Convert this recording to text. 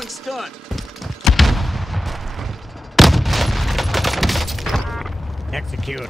going stun. Execute.